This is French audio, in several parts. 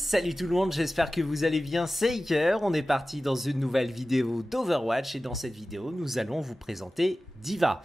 salut tout le monde, j'espère que vous allez bien, c'est Iker, on est parti dans une nouvelle vidéo d'Overwatch et dans cette vidéo nous allons vous présenter Diva.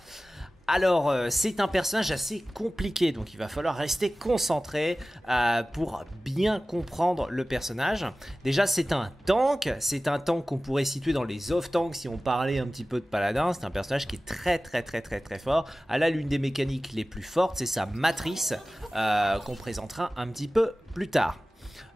Alors euh, c'est un personnage assez compliqué donc il va falloir rester concentré euh, pour bien comprendre le personnage. Déjà c'est un tank, c'est un tank qu'on pourrait situer dans les off-tanks si on parlait un petit peu de paladin, c'est un personnage qui est très très très très très fort. Elle a l'une des mécaniques les plus fortes, c'est sa matrice euh, qu'on présentera un petit peu plus tard.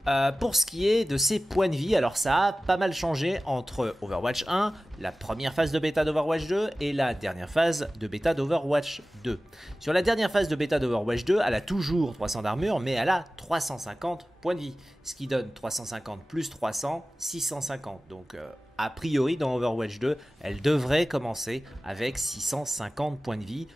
Euh, pour ce qui est de ses points de vie, alors ça a pas mal changé entre Overwatch 1, la première phase de bêta d'Overwatch 2 et la dernière phase de bêta d'Overwatch 2. Sur la dernière phase de bêta d'Overwatch 2, elle a toujours 300 d'armure, mais elle a 350 points de vie, ce qui donne 350 plus 300, 650. Donc euh, a priori dans Overwatch 2, elle devrait commencer avec 650 points de vie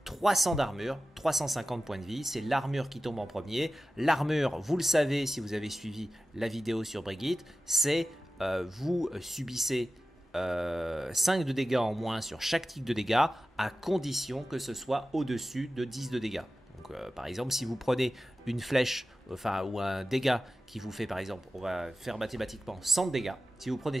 300 d'armure, 350 points de vie, c'est l'armure qui tombe en premier. L'armure, vous le savez si vous avez suivi la vidéo sur Brigitte, c'est euh, vous subissez 5 euh, de dégâts en moins sur chaque tic de dégâts à condition que ce soit au-dessus de 10 de dégâts. Donc, euh, par exemple, si vous prenez une flèche ou un dégât qui vous fait, par exemple, on va faire mathématiquement 100 de dégâts. Si vous prenez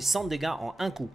100 de dégâts en un coup,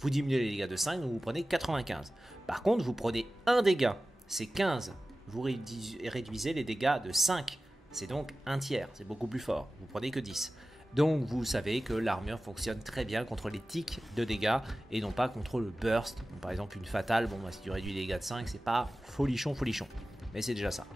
vous diminuez les dégâts de 5, donc vous prenez 95. Par contre, vous prenez un dégât c'est 15. Vous réduisez les dégâts de 5. C'est donc un tiers, c'est beaucoup plus fort. Vous prenez que 10. Donc vous savez que l'armure fonctionne très bien contre les tics de dégâts et non pas contre le burst. par exemple une fatale, bon bah, si tu réduis les dégâts de 5, c'est pas folichon folichon. Mais c'est déjà ça.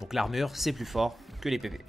Donc l'armure c'est plus fort que les PV.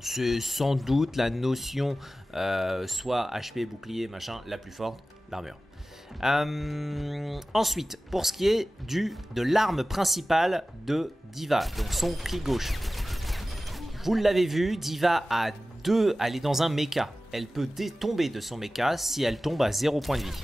C'est sans doute la notion euh, soit HP, bouclier, machin, la plus forte, l'armure. Euh, ensuite, pour ce qui est du, de l'arme principale de Diva, donc son clic gauche. Vous l'avez vu, Diva a deux, elle est dans un mecha. Elle peut tomber de son mecha si elle tombe à 0 point de vie.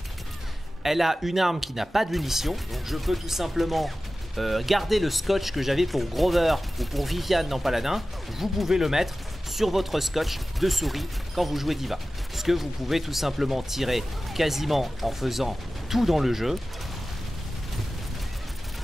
Elle a une arme qui n'a pas de munitions, donc je peux tout simplement euh, garder le scotch que j'avais pour Grover ou pour Viviane dans Paladin. Vous pouvez le mettre sur votre scotch de souris quand vous jouez Diva. Ce que vous pouvez tout simplement tirer quasiment en faisant tout dans le jeu.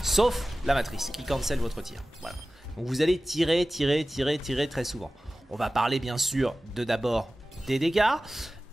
Sauf la matrice qui cancelle votre tir. Voilà. Donc vous allez tirer, tirer, tirer, tirer très souvent. On va parler bien sûr de d'abord des dégâts.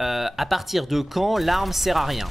Euh, à partir de quand l'arme sert à rien?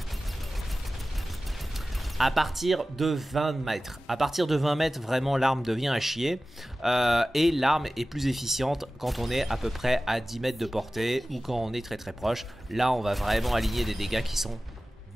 À partir de 20 mètres. À partir de 20 mètres, vraiment l'arme devient à chier. Euh, et l'arme est plus efficiente quand on est à peu près à 10 mètres de portée ou quand on est très très proche. Là, on va vraiment aligner des dégâts qui sont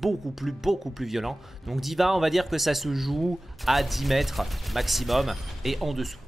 beaucoup plus, beaucoup plus violents. Donc Diva, on va dire que ça se joue à 10 mètres maximum et en dessous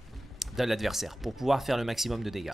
de l'adversaire pour pouvoir faire le maximum de dégâts.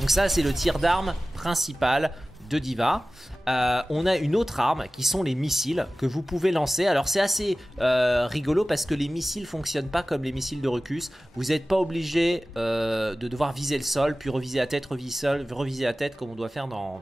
Donc ça, c'est le tir d'arme principal de Diva. Euh, on a une autre arme qui sont les missiles que vous pouvez lancer. Alors c'est assez euh, rigolo parce que les missiles fonctionnent pas comme les missiles de Rucus. Vous n'êtes pas obligé euh, de devoir viser le sol, puis reviser la tête, reviser, reviser la tête comme on doit faire dans,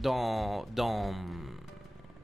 dans, dans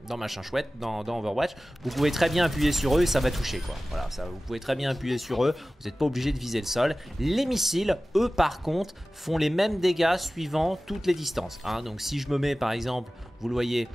dans machin chouette, dans, Overwatch, vous pouvez très bien appuyer sur eux et ça va toucher quoi. Voilà, ça, vous pouvez très bien appuyer sur eux, vous n'êtes pas obligé de viser le sol. Les missiles, eux par contre, font les mêmes dégâts suivant toutes les distances. Hein. Donc si je me mets par exemple, vous le voyez,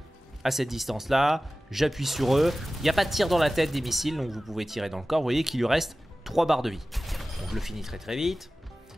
à cette distance là, j'appuie sur eux, il n'y a pas de tir dans la tête des missiles, donc vous pouvez tirer dans le corps, vous voyez qu'il lui reste 3 barres de vie. Donc je le finis très très vite.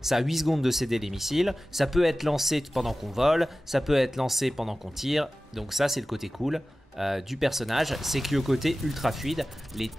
Ça a 8 secondes de céder les missiles. Ça peut être lancé pendant qu'on vole. Ça peut être lancé pendant qu'on tire. Donc ça, c'est le côté cool. Euh, du personnage, c'est que côté ultra fluide, les,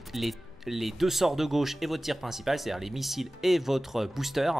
les, deux sorts de gauche et votre tir principal, c'est-à-dire les missiles et votre booster,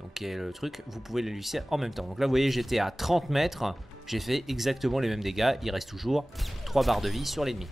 donc le truc, vous pouvez le lucer en même temps. Donc là, vous voyez, j'étais à 30 mètres, j'ai fait exactement les mêmes dégâts, il reste toujours 3 barres de vie sur l'ennemi.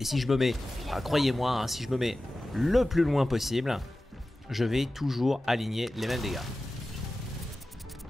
Et si je me mets, ah, croyez-moi, hein, si je me mets le plus loin possible, je vais toujours aligner les mêmes dégâts.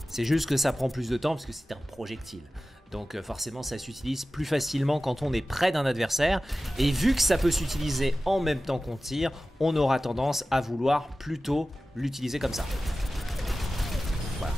C'est juste que ça prend plus de temps parce que c'est un projectile. Donc euh, forcément ça s'utilise plus facilement quand on est près d'un adversaire. Et vu que ça peut s'utiliser en même temps qu'on tire, on aura tendance à vouloir plutôt l'utiliser comme ça. Voilà.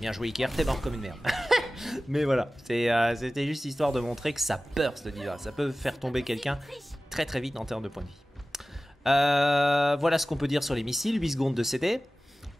Bien joué Iker, t'es mort comme une merde. Mais voilà, euh, c'était juste histoire de montrer que ça burst Diva. Ça peut faire tomber quelqu'un très très vite en termes de points de vie. Euh, voilà ce qu'on peut dire sur les missiles, 8 secondes de CD.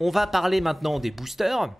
On va parler maintenant des boosters.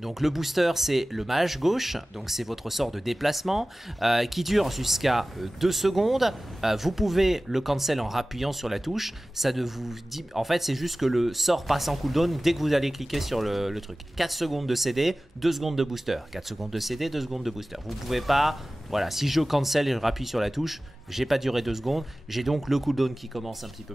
Donc le booster c'est le mage gauche, donc c'est votre sort de déplacement euh, qui dure jusqu'à 2 euh, secondes. Euh, vous pouvez le cancel en rappuyant sur la touche. Ça ne vous dit... En fait c'est juste que le sort passe en cooldown dès que vous allez cliquer sur le, truc. 4 secondes de CD, 2 secondes de booster. 4 secondes de CD, 2 secondes de booster. Vous pouvez pas... Voilà, si je cancel et je rappuie sur la touche, j'ai pas duré 2 secondes. J'ai donc le cooldown qui commence un petit peu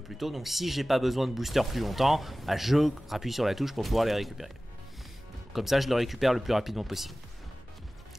plus tôt. Donc si j'ai pas besoin de booster plus longtemps, bah, je rappuie sur la touche pour pouvoir les récupérer. Comme ça, je le récupère le plus rapidement possible.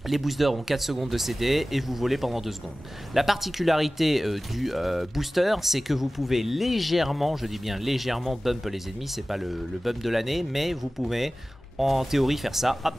Les boosters ont 4 secondes de CD et vous volez pendant 2 secondes. La particularité euh, du euh, booster, c'est que vous pouvez légèrement, je dis bien légèrement, bump les ennemis. C'est pas le, bump de l'année, mais vous pouvez en théorie faire ça. Hop,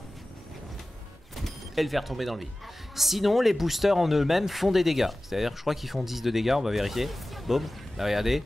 et le faire tomber dans le vide. Sinon, les boosters en eux-mêmes font des dégâts. C'est-à-dire, je crois qu'ils font 10 de dégâts, on va vérifier. Boum, là regardez.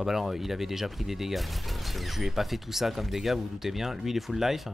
Oh bah non, il avait déjà pris des dégâts. Euh, je lui ai pas fait tout ça comme dégâts, vous, vous doutez bien. Lui, il est full life.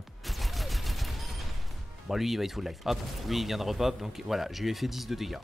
Bon, lui, il va être full life. Hop, lui, il vient de repop. Donc voilà, je lui ai fait 10 de dégâts.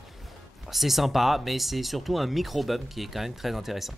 C'est sympa, mais c'est surtout un micro-bump qui est quand même très intéressant.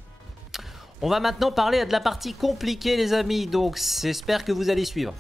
On va maintenant parler de la partie compliquée, les amis. Donc, j'espère que vous allez suivre.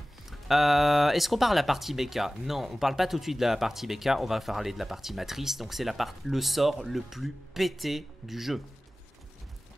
Euh, est-ce qu'on parle de la partie BK Non, on parle pas tout de suite de la partie BK. On va parler de la partie matrice. Donc, c'est le sort le plus pété du jeu.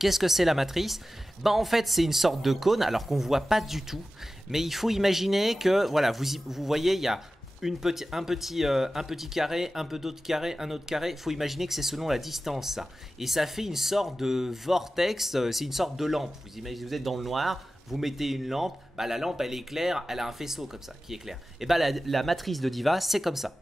Qu'est-ce que c'est la matrice? Bah en fait c'est une sorte de cône alors qu'on voit pas du tout. Mais il faut imaginer que voilà vous, vous voyez il y a une un, petit, euh, un petit carré, un peu d'autre carré, un autre carré. Il faut imaginer que c'est selon la distance ça. Et ça fait une sorte de vortex, euh, c'est une sorte de lampe. Vous imaginez, vous êtes dans le noir, vous mettez une lampe, bah, la lampe elle éclaire, elle a un faisceau comme ça qui éclaire. Et bah la, la matrice de Diva c'est comme ça,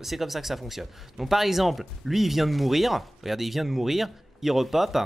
c'est comme ça que ça fonctionne. Donc par exemple, lui il vient de mourir, regardez il vient de mourir, il repop,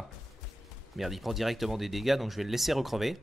Merde, il prend directement des dégâts, donc je vais le laisser recrever.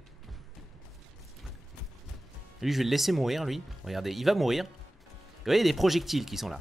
Lui, je vais le laisser mourir, lui. Regardez, il va mourir. Vous voyez, des projectiles qui sont là.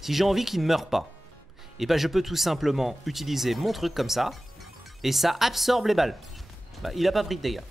Si j'ai envie qu'il ne meure pas, et eh ben je peux tout simplement utiliser mon truc comme ça, et ça absorbe les balles. Bah, il a pas pris de dégâts.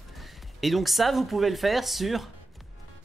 Et donc ça, vous pouvez le faire sur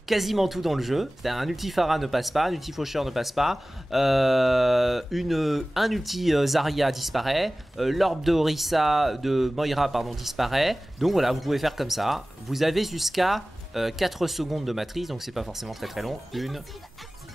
quasiment tout dans le jeu. Un ulti-Phara ne passe pas, un ulti-Faucheur ne passe pas, euh, une, un ulti-Zarya disparaît, euh, l'orbe de Orisa, de Moira pardon, disparaît. Donc voilà, vous pouvez faire comme ça. Vous avez jusqu'à 4 euh, secondes de matrice, donc c'est pas forcément très très long. Une,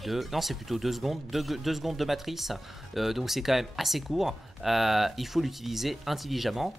deux, non c'est plutôt 2 secondes, 2 secondes de matrice, donc c'est quand même assez court. il faut l'utiliser intelligemment.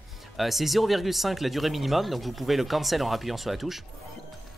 c'est 0,5 la durée minimum, donc vous pouvez le cancel en appuyant sur la touche.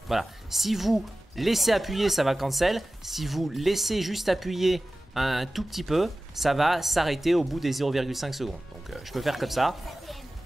Voilà. Si vous laissez appuyer, ça va cancel. Si vous laissez juste appuyer un tout petit peu, ça va s'arrêter au bout des 0,5 secondes. Donc euh, je peux faire comme ça.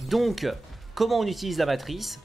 Donc, comment on utilise la matrice?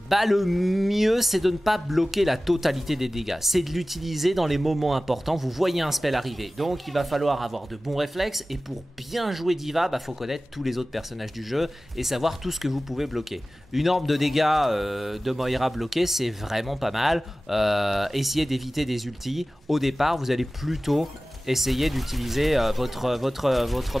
Bah le mieux c'est de ne pas bloquer la totalité des dégâts, c'est de l'utiliser dans les moments importants, vous voyez un spell arriver, donc il va falloir avoir de bons réflexes. Et pour bien jouer Diva, bah faut connaître tous les autres personnages du jeu et savoir tout ce que vous pouvez bloquer. Une orbe de dégâts euh, de Moira bloquée c'est vraiment pas mal, euh, essayez d'éviter des ultis, au départ vous allez plutôt essayez d'utiliser euh, votre, votre, votre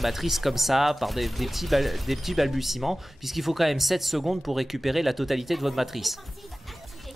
matrice comme ça, par des, petits, des petits balbutiements, puisqu'il faut quand même 7 secondes pour récupérer la totalité de votre matrice.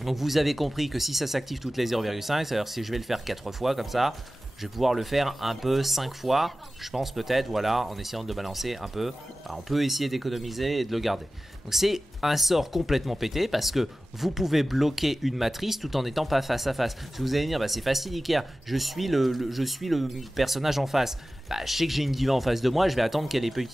Donc vous avez compris que si ça s'active toutes les 0,5, c'est-à-dire si je vais le faire 4 fois comme ça, je vais pouvoir le faire un peu 5 fois, je pense peut-être, voilà, en essayant de balancer un peu. on peut essayer d'économiser et de le garder. Donc c'est un sort complètement pété parce que vous pouvez bloquer une matrice tout en n'étant pas face à face. Si vous allez dire, bah, c'est facile Iker, je suis le, je suis le personnage en face. Bah, je sais que j'ai une diva en face de moi, je vais attendre qu'elle ait pu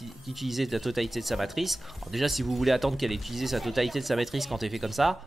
utiliser la totalité de sa matrice. Alors déjà, si vous voulez attendre qu'elle ait utilisé sa totalité de sa matrice quand elle fait comme ça,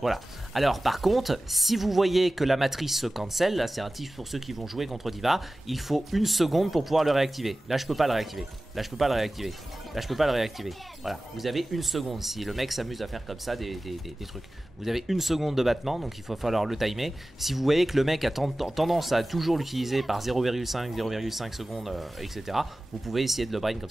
voilà. Alors par contre, si vous voyez que la matrice se cancel, là c'est un tif pour ceux qui vont jouer contre Diva, il faut une seconde pour pouvoir le réactiver. Là je peux pas le réactiver. Là je peux pas le réactiver. Là je peux pas le réactiver. Voilà, vous avez une seconde si le mec s'amuse à faire comme ça des, trucs. Vous avez une seconde de battement, donc il faut falloir le timer. Si vous voyez que le mec a tendance à toujours l'utiliser par 0,5, 0,5 secondes, euh, etc., vous pouvez essayer de le brain comme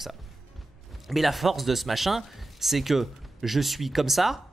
ça. Mais la force de ce machin, c'est que je suis comme ça,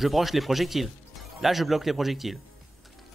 je broche les projectiles. Là, je bloque les projectiles.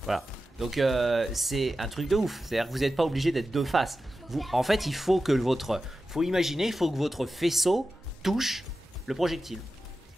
Voilà. Donc, euh, c'est un truc de ouf. C'est-à-dire que vous n'êtes pas obligé d'être de face. Vous, en fait, il faut que votre... faut imaginer, il faut que votre faisceau touche le projectile.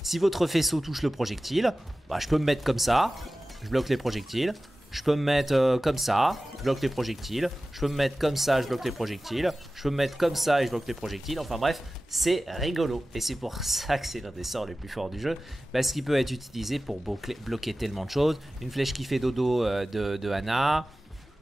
Si votre faisceau touche le projectile, bah, je peux me mettre comme ça. Je bloque les projectiles. Je peux me mettre euh, comme ça, je bloque les projectiles. Je peux me mettre comme ça, je bloque les projectiles. Je peux me mettre comme ça et je bloque les projectiles. Enfin bref, c'est rigolo. Et c'est pour ça que c'est l'un des sorts les plus forts du jeu. Parce qu'il peut être utilisé pour bloquer tellement de choses. Une flèche qui fait dodo euh, de, de Anna.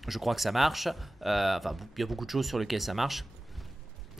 Je crois que ça marche. Euh, enfin, il y a beaucoup de choses sur lesquelles ça marche.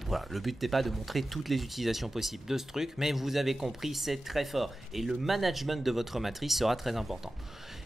Voilà, le but n'est pas de montrer toutes les utilisations possibles de ce truc, mais vous avez compris, c'est très fort. Et le management de votre matrice sera très important.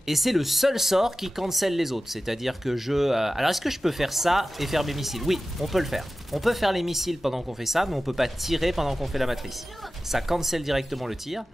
Et c'est le seul sort qui cancelle les autres. C'est-à-dire que je... Euh, alors est-ce que je peux faire ça et faire mes missiles? Oui, on peut le faire. On peut faire les missiles pendant qu'on fait ça, mais on peut pas tirer pendant qu'on fait la matrice. Ça cancelle directement le tir.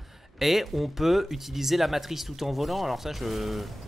Et on peut utiliser la matrice tout en volant. Alors ça, je...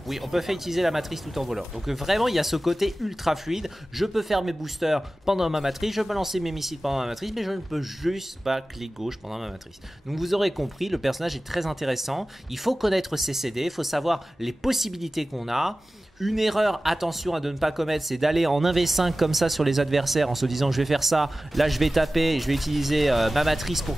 Oui, on peut faire utiliser la matrice tout en volant. Donc vraiment, il y a ce côté ultra fluide. Je peux faire mes boosters pendant ma matrice. Je peux lancer mes missiles pendant ma matrice. Mais je ne peux juste pas cliquer gauche pendant ma matrice. Donc vous aurez compris, le personnage est très intéressant. Il faut connaître ses CD. Il faut savoir les possibilités qu'on a. Une erreur, attention à de ne pas commettre, c'est d'aller en 1v5 comme ça sur les adversaires en se disant je vais faire ça, là je vais taper, je vais utiliser euh, ma matrice pour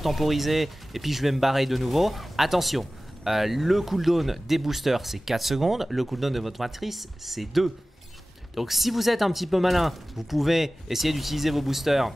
temporiser et puis je vais me barrer de nouveau. Attention, euh, le cooldown des boosters c'est 4 secondes, le cooldown de votre matrice c'est 2. Donc si vous êtes un petit peu malin, vous pouvez essayer d'utiliser vos boosters,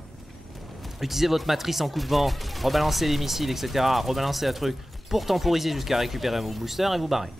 utiliser votre matrice en coup de vent, rebalancer les missiles, etc., rebalancer un truc pour temporiser jusqu'à récupérer vos boosters et vous barrer.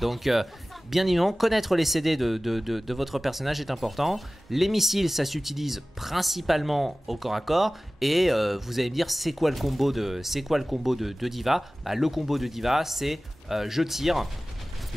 Donc euh, Bien évidemment, connaître les CD de, votre personnage est important. Les missiles, ça s'utilise principalement au corps à corps. Et euh, vous allez me dire, c'est quoi le combo de, quoi le combo de, Diva? Bah, Le combo de Diva, c'est euh, je tire,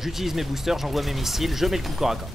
j'utilise mes boosters, j'envoie mes missiles, je mets le coup corps à corps.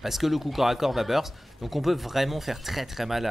Parce que le coup corps à corps va burst. Donc on peut vraiment faire très très mal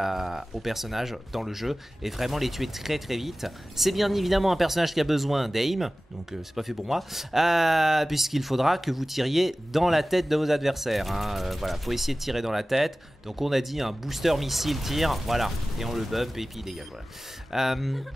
aux personnages dans le jeu et vraiment les tuer très très vite. C'est bien évidemment un personnage qui a besoin d'aim, donc euh, c'est pas fait pour moi, euh, puisqu'il faudra que vous tiriez dans la tête de vos adversaires. Hein. Euh, voilà, faut essayer de tirer dans la tête. Donc on a dit un booster missile tire, voilà, et on le bump et puis il dégage.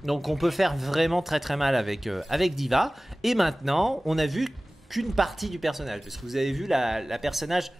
Donc on peut faire vraiment très très mal avec, avec Diva. Et maintenant, on a vu qu'une partie du personnage, parce que vous avez vu la, la personnage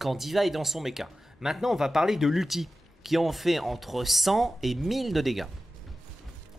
quand Diva est dans son mecha. Maintenant, on va parler de l'ulti, qui en fait entre 100 et 1000 de dégâts.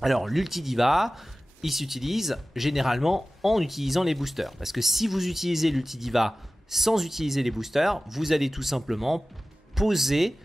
Alors, l'ulti diva, il s'utilise généralement en utilisant les boosters. Parce que si vous utilisez l'ulti diva sans utiliser les boosters, vous allez tout simplement poser,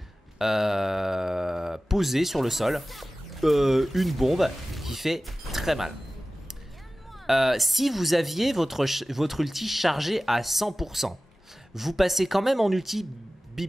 euh, poser sur le sol euh, une bombe qui fait très mal. Euh, si vous aviez votre, votre ulti chargé à 100%, vous passez quand même en ulti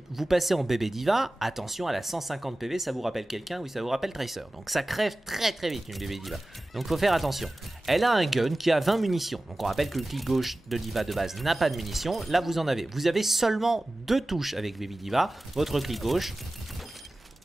vous passez en bébé diva, attention à la 150 PV, ça vous rappelle quelqu'un Oui, ça vous rappelle Tracer. Donc ça crève très très vite une bébé diva. Donc faut faire attention. Elle a un gun qui a 20 munitions. Donc on rappelle que le clic gauche de diva de base n'a pas de munitions. Là vous en avez. Vous avez seulement deux touches avec bébé diva. Votre clic gauche.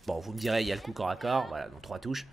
Bon, vous me direz, il y a le coup corps à corps. Voilà, donc trois touches.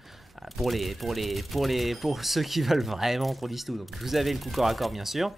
Pour les, pour les, pour les, pour ceux qui veulent vraiment qu'on dise tout. Donc vous avez le coup corps à corps bien sûr.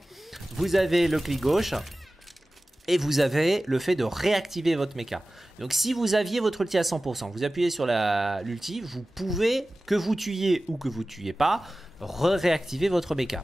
Vous avez le clic gauche et vous avez le fait de réactiver votre mecha. Donc si vous aviez votre ulti à 100%, vous appuyez sur l'ulti, vous pouvez, que vous tuiez ou que vous tuiez pas, réactiver votre mecha.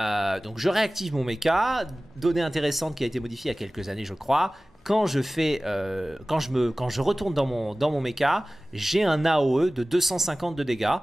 Euh, donc je réactive mon mecha, donnée intéressante qui a été modifiée il y a quelques années je crois. Quand je fais, euh, quand je me, quand je retourne dans mon, dans mon mecha, j'ai un AOE de 250 de dégâts,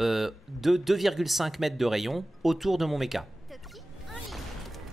euh, de 2,5 mètres de rayon autour de mon mecha.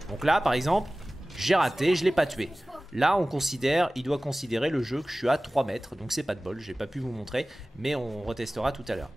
Donc là par exemple, j'ai raté, je l'ai pas tué. Là, on considère, il doit considérer le jeu que je suis à 3 mètres, donc c'est pas de bol, j'ai pas pu vous montrer, mais on retestera tout à l'heure.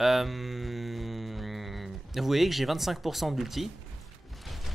Euh, vous voyez que j'ai 25% d'ulti,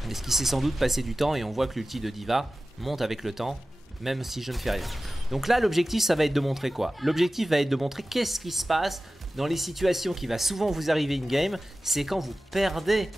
mais ce qui s'est sans doute passé du temps, et on voit que l'ulti de Diva monte avec le temps, même si je ne fais rien. Donc là, l'objectif, ça va être de montrer quoi? L'objectif va être de montrer qu'est-ce qui se passe dans les situations qui va souvent vous arriver in-game, c'est quand vous perdez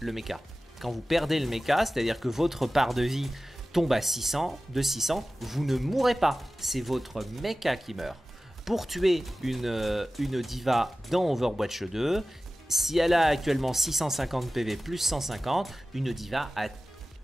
le mecha quand vous perdez le mecha, c'est-à-dire que votre part de vie tombe à 600, de 600, vous ne mourrez pas. C'est votre mecha qui meurt. Pour tuer une, euh, une diva dans Overwatch 2, si elle a actuellement 650 PV plus 150, une diva a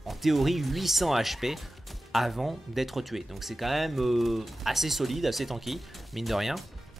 en théorie 800 HP avant d'être tuée. Donc c'est quand même euh, assez solide, assez tanky, mine de rien.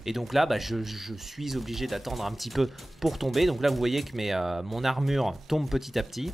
Et donc là, bah, je, suis obligé d'attendre un petit peu pour tomber. Donc là, vous voyez que euh, mon armure tombe petit à petit.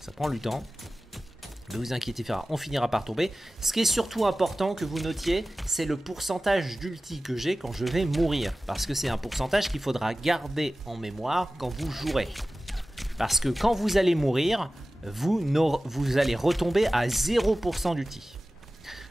Ça prend du temps. Ne vous inquiétez pas, on finira par tomber. Ce qui est surtout important que vous notiez, c'est le pourcentage d'ulti que j'ai quand je vais mourir. Parce que c'est un pourcentage qu'il faudra garder en mémoire quand vous jouerez. Parce que quand vous allez mourir, vous, allez retomber à 0% d'ulti.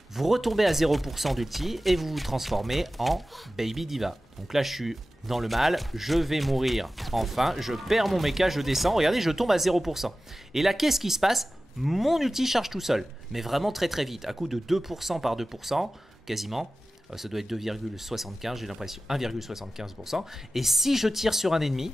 Vous retombez à 0% d'ulti et vous vous transformez en Baby Diva. Donc là, je suis dans le mal, je vais mourir enfin, je perds mon mecha, je descends, regardez, je tombe à 0%. Et là, qu'est-ce qui se passe? Mon ulti charge tout seul, mais vraiment très très vite, à coup de 2% par 2%, quasiment. Euh, ça doit être 2,75, j'ai l'impression, 1,75%. Et si je tire sur un ennemi,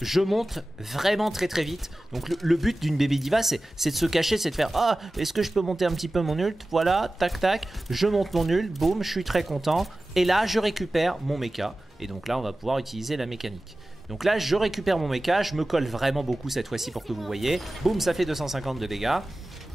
je monte vraiment très très vite. Donc le, but d'une bébé diva, c'est de se cacher, c'est de faire Ah, est-ce que je peux monter un petit peu mon ult? Voilà, tac tac, je monte mon ult, boum, je suis très content. Et là, je récupère mon mecha. Et donc là, on va pouvoir utiliser la mécanique. Donc là, je récupère mon mecha, je me colle vraiment beaucoup cette fois-ci pour que vous voyez. Boum, ça fait 250 de dégâts.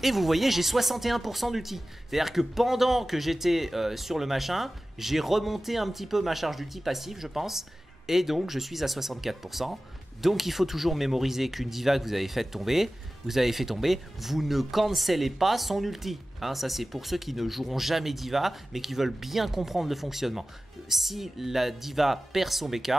Et vous voyez, j'ai 61% d'ulti. C'est-à-dire que pendant que j'étais euh, sur le machin, j'ai remonté un petit peu ma charge d'ulti passive, je pense. Et donc, je suis à 64%. Donc il faut toujours mémoriser qu'une diva que vous avez fait tomber, vous avez fait tomber, vous ne cancellez pas son ulti. Hein, ça c'est pour ceux qui ne joueront jamais diva, mais qui veulent bien comprendre le fonctionnement. Si la diva perd son BK,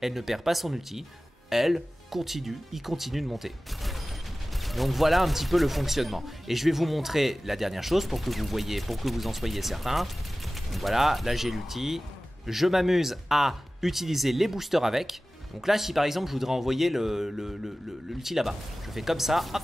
elle ne perd pas son ulti, elle continue, il continue de monter. Donc voilà un petit peu le fonctionnement. Et je vais vous montrer la dernière chose pour que vous voyez, pour que vous en soyez certains. Donc voilà, là j'ai l'ulti. Je m'amuse à utiliser les boosters avec. Donc là, si par exemple, je voudrais envoyer l'ulti là-bas, je fais comme ça, hop.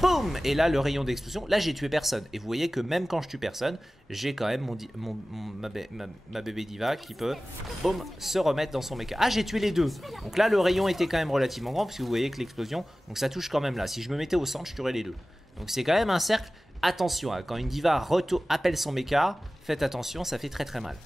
Boum Et là, le rayon d'explosion, là, j'ai tué personne. Et vous voyez que même quand je tue personne, j'ai quand même mon, ma, bébé diva qui peut, boum, se remettre dans son mecha. Ah, j'ai tué les deux. Donc là, le rayon était quand même relativement grand, puisque vous voyez que l'explosion, donc ça touche quand même là. Si je me mettais au centre, je tuerais les deux. Donc c'est quand même un cercle. Attention, hein, quand une diva appelle son mecha, faites attention, ça fait très très mal.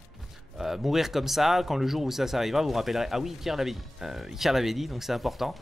Euh, mourir comme ça, quand le jour où ça, s'arrivera, vous vous rappellerez. Ah oui, Iker l'avait dit. Euh, l'avait dit, donc c'est important.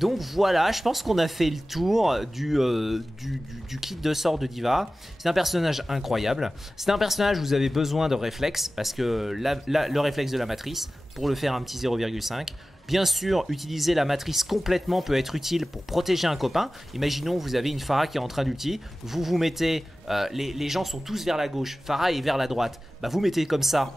Donc voilà, je pense qu'on a fait le tour du, euh, du, kit de sort de Diva. C'est un personnage incroyable. C'est un personnage où vous avez besoin de réflexe, parce que le réflexe de la matrice, pour le faire un petit 0,5. Bien sûr, utiliser la matrice complètement peut être utile pour protéger un copain. Imaginons vous avez une Farah qui est en train d'ulti, vous vous mettez, les, les, gens sont tous vers la gauche, Farah est vers la droite. Bah vous mettez comme ça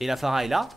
et la Farah est là,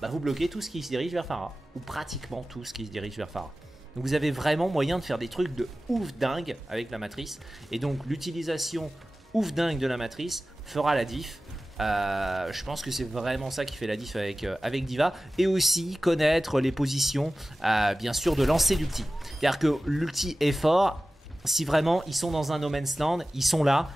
bah vous bloquez tout ce qui se dirige vers Farah. Ou pratiquement tout ce qui se dirige vers Farah. Donc vous avez vraiment moyen de faire des trucs de ouf dingue avec la matrice. Et donc l'utilisation ouf dingue de la matrice fera la diff. Euh, je pense que c'est vraiment ça qui fait la diff avec, euh, Diva. Et aussi connaître les positions, euh, bien sûr, de lancer l'ulti. C'est-à-dire que l'ulti est fort. Si vraiment ils sont dans un no man's land, ils sont là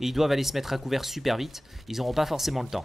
et ils doivent aller se mettre à couvert super vite. Ils n'auront pas forcément le temps.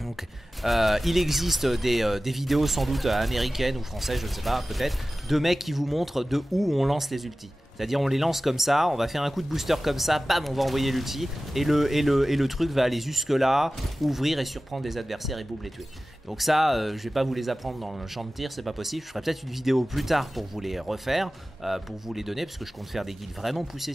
Donc, euh, il existe euh, des, vidéos sans doute américaines ou françaises, je ne sais pas, peut-être, de mecs qui vous montrent de où on lance les ultis. C'est-à-dire on les lance comme ça, on va faire un coup de booster comme ça, bam, on va envoyer l'ulti, et le, truc va aller jusque là, ouvrir et surprendre des adversaires et boum, les tuer. Donc ça, euh, je vais pas vous les apprendre dans le champ de tir, c'est pas possible. Je ferai peut-être une vidéo plus tard pour vous les refaire, euh, pour vous les donner, parce que je compte faire des guides vraiment poussés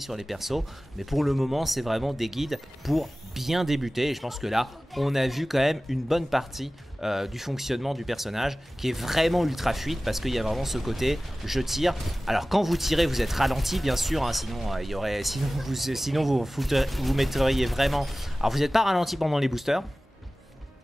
sur les persos. Mais pour le moment, c'est vraiment des guides pour bien débuter. Et je pense que là, on a vu quand même une bonne partie euh, du fonctionnement du personnage qui est vraiment ultra fluide parce qu'il y a vraiment ce côté je tire. Alors quand vous tirez, vous êtes ralenti bien sûr, hein, sinon il y aurait, sinon vous, sinon vous, vous mettriez vraiment. Alors vous n'êtes pas ralenti pendant les boosters,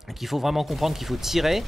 donc il faut vraiment comprendre qu'il faut tirer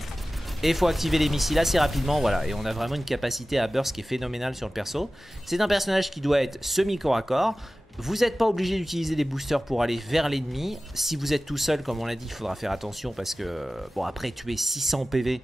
et il faut activer les missiles assez rapidement, voilà. Et on a vraiment une capacité à burst qui est phénoménale sur le perso. C'est un personnage qui doit être semi-corps à corps. Vous n'êtes pas obligé d'utiliser des boosters pour aller vers l'ennemi. Si vous êtes tout seul, comme on l'a dit, il faudra faire attention parce que, bon, après tuer 600 PV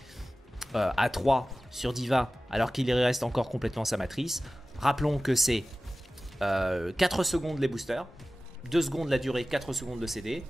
euh, à 3 sur Diva, alors qu'il reste encore complètement sa matrice. Rappelons que c'est 4 euh, secondes les boosters, 2 secondes la durée, 4 secondes de CD.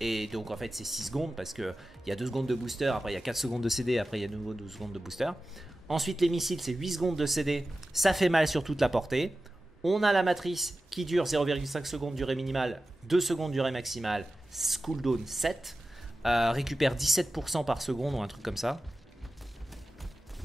Et donc en fait c'est 6 secondes parce qu'il y a 2 secondes de booster, après il y a 4 secondes de CD, après il y a de nouveau 12 secondes de booster. Ensuite les missiles c'est 8 secondes de CD, ça fait mal sur toute la portée. On a la matrice qui dure 0,5 secondes durée minimale, 2 secondes durée maximale, cooldown 7. Euh, récupère 17% par seconde ou un truc comme ça.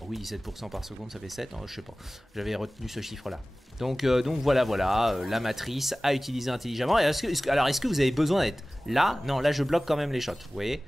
Oui 17% par seconde ça fait 7, hein, je sais pas. J'avais retenu ce chiffre là. Donc, euh, donc voilà, voilà, euh, la matrice à utiliser intelligemment. Et alors, est-ce que vous avez besoin d'être là? Non, là je bloque quand même les shots, vous voyez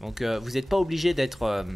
Donc euh, vous n'êtes pas obligé d'être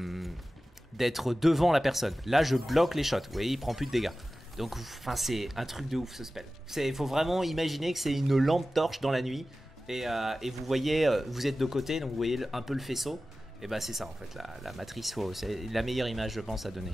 devant la personne. Là je bloque les shots, vous voyez, il prend plus de dégâts. Donc c'est un truc de ouf ce spell. Il faut vraiment imaginer que c'est une lampe torche dans la nuit. Et, vous voyez, vous êtes de côté, donc vous voyez un peu le faisceau. Et bah c'est ça en fait, la, matrice, c'est la meilleure image je pense à donner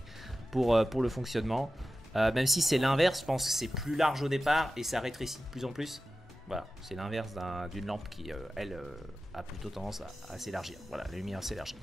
pour le fonctionnement. Euh, même si c'est l'inverse, je pense que c'est plus large au départ et ça rétrécit de plus en plus. Voilà, c'est l'inverse d'une lampe qui, euh, elle, euh, a plutôt tendance à, s'élargir. Voilà, la lumière s'élargit.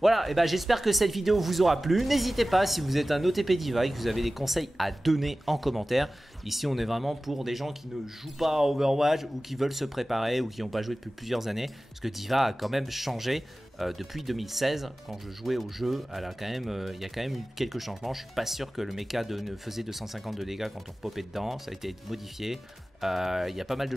Voilà, et ben j'espère que cette vidéo vous aura plu. N'hésitez pas, si vous êtes un OTP Diva et que vous avez des conseils à donner en commentaire. Ici, on est vraiment pour des gens qui ne jouent pas à Overwatch ou qui veulent se préparer ou qui n'ont pas joué depuis plusieurs années. Parce que Diva a quand même changé. Euh, depuis 2016, quand je jouais au jeu, euh, il y a quand même eu quelques changements. Je suis pas sûr que le mecha de, ne faisait 250 de dégâts quand on popait dedans. Ça a été modifié. Euh, il y a pas mal de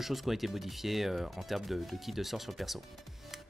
choses qui ont été modifiées en termes de, de kit de sort sur le perso.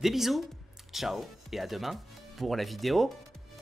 Des bisous, ciao et à demain pour la vidéo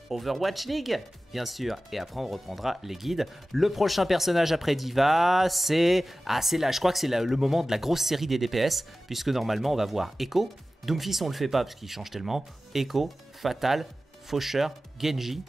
Overwatch League, bien sûr. Et après, on reprendra les guides. Le prochain personnage après Diva, c'est... Ah, c'est là, je crois que c'est le moment de la grosse série des DPS, puisque normalement, on va voir Echo, Doomfist, on le fait pas parce qu'il change tellement. Echo, Fatal, Faucheur, Genji.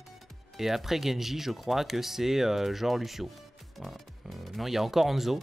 Et après Genji, je crois que c'est euh, genre Lucio. Euh, non, il y a encore Anzo.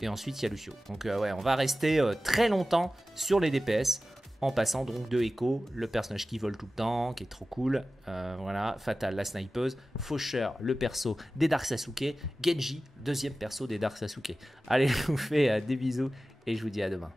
Et ensuite, il y a Lucio. Donc, euh, ouais, on va rester très longtemps sur les DPS. En passant donc de Echo, le personnage qui vole tout le temps, qui est trop cool. voilà, Fatal, la snipeuse. Faucheur, le perso des Dark Sasuke. Genji, deuxième perso des Dark Sasuke. Allez, je vous fais des bisous et je vous dis à demain.